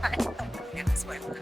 พระอาทิตย์ตกเนี่ยสวยมาก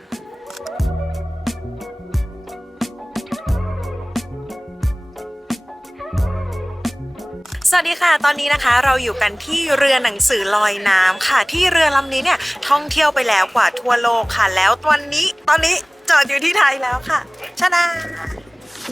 สวัสดีค่ะ ตอนนี้นะคะเราอยู่กันที่เรือหนังสือลอยน้ำค่ะ ที่เรือลำนี้เนี่ยท่องเที่ยวไปแล้วกว่าทั่วโลกค่ะ แล้ววันนี้ตอนนี้จอดอยู่ที่ไทยแล้วค่ะชนะ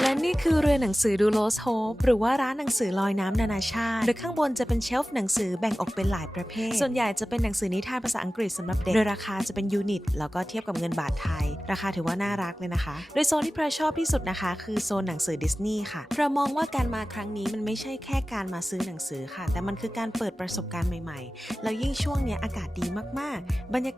และนี่คือเรือหนังสือดูโลสโฮปหรือว่าร้านหนังสือลอยน้ำนานาชาติโดยข้างบนจะเป็นเชลฟ์หนังสือแบ่งออกเป็นหลายประเภท ส่วนใหญ่จะเป็นหนังสือนิทานภาษาอังกฤษสำหรับเด็กโดยราคาจะเป็นยูนิต แล้วก็เทียบกับเงินบาทไทย ราคาถือว่าน่ารักเลยนะคะ โดยโซนที่พระชอบที่สุดนะคะ คือโซนหนังสือดิสนีย์ค่ะพระมองว่าการมาครั้งนี้มันไม่ใช่แค่การมาซื้อหนังสือค่ะ แต่มันคือการเปิดประสบการณ์ใหม่ๆแล้วยิ่งช่วงนี้อากาศดีมากๆ บรรยา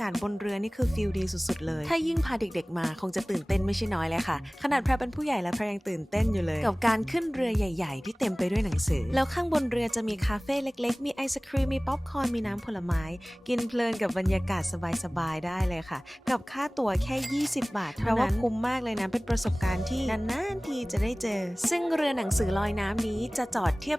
กาศบนเรือนี่คือฟิลดีสุดๆเลย ถ้ายิ่งพาเด็ก ๆ มาคงจะตื่นเต้นไม่ใช่น้อยเลยค่ะ ขนาดแพรเป็นผู้ใหญ่แล้วพรยังตื่นเต้นอยู่เลย กับการขึ้นเรือใหญ่ๆ ที่เต็มไปด้วยหนังสือ แล้วข้างบนเรือจะมีคาเฟ่เล็ก ๆ มีไอศครีม มีป๊อปคอร์น มีน้ำผลไม้ กินเพลินกับบรรยากาศสบายๆ ได้เลยค่ะ กับค่าตั๋วแค่ 20 บาทเท่านั้นว่าคุ้มมากเลยนะ เป็นประสบการณ์ที่นานๆทีจะได้เจอ ซึ่งเรือหนังสือลอยน้ำนี้จะจอดเทียบ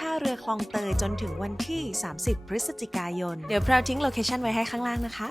ท่าเรือคลองเตยจนถึงวันที่ 30 พฤศจิกายน เดี๋ยวแพรวทิ้งโลเคชั่นไว้ให้ข้างล่างนะคะ